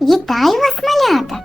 Вітаю вас, малята!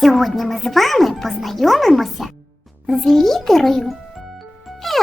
Сьогодні ми з вами познайомимося з літерою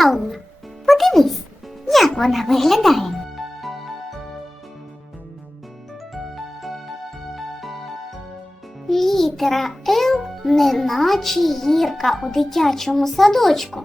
Л. Подивись, як вона виглядає. Літера Л неначе гірка у дитячому садочку,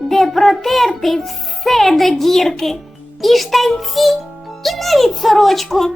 де протерти все до дірки, і штанці, і навіть сорочку.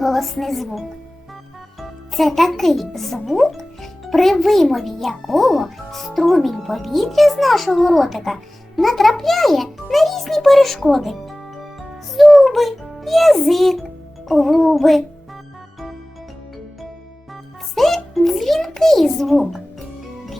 Приголосний звук. Це такий звук, при вимові якого струмінь повітря з нашого ротика натрапляє на різні перешкоди. Зуби, язик, губи. Це дзвінкий звук.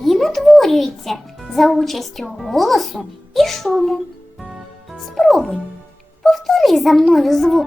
Він утворюється за участю голосу і шуму. Спробуй, повтори за мною звук.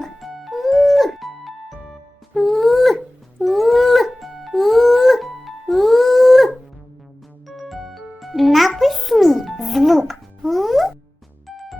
Л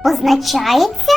позначається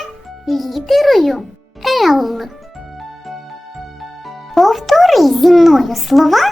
літерою Л. Повтори зі мною слова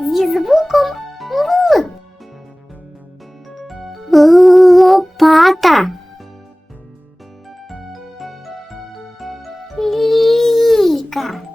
зі звуком Л. Лопата. Ліка.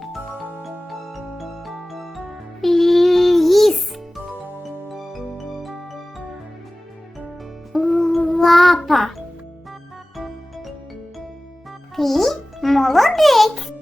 Лапа. Ти молодець.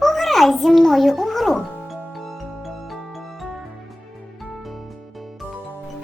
Пограй зі мною у гру.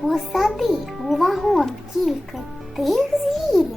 Посади у вагон тільки тих звірів,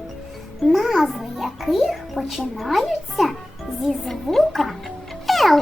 назви яких починаються зі звука Л.